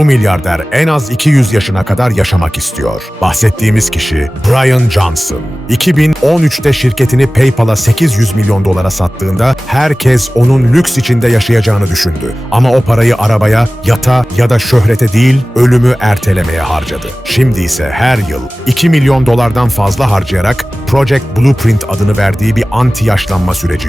Bu milyarder en az 200 yaşına kadar yaşamak istiyor. Bahsettiğimiz kişi Brian Johnson. 2013'te şirketini PayPal'a 800 milyon dolara sattığında herkes onun lüks içinde yaşayacağını düşündü. Ama o parayı arabaya, yata ya da şöhrete değil, ölümü ertelemeye harcadı. Şimdi ise her yıl 2 milyon dolardan fazla harcayarak Project Blueprint adını verdiği bir anti yaşlanma süreci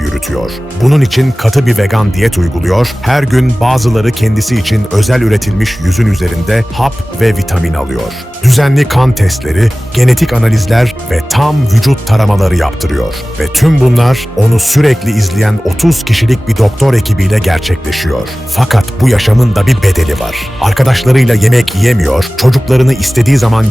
yürütüyor. Bunun için katı bir vegan diyet uyguluyor, her gün bazıları kendisi için özel üretilmiş yüzün üzerinde hap ve vitamin alıyor. Düzenli kan testleri, genetik analizler ve tam vücut taramaları yaptırıyor. Ve tüm bunlar onu sürekli izleyen 30 kişilik bir doktor ekibiyle gerçekleşiyor. Fakat bu yaşamın da bir bedeli var. Arkadaşlarıyla yemek yiyemiyor, çocuklarını istediği zaman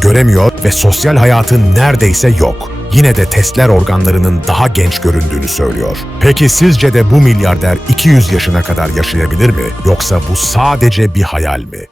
göremiyor ve sosyal hayatı neredeyse yok. Yine de testler organlarının daha genç göründüğünü söylüyor. Peki sizce de bu milyarder 200 yaşına kadar yaşayabilir mi? Yoksa bu sadece bir hayal mi?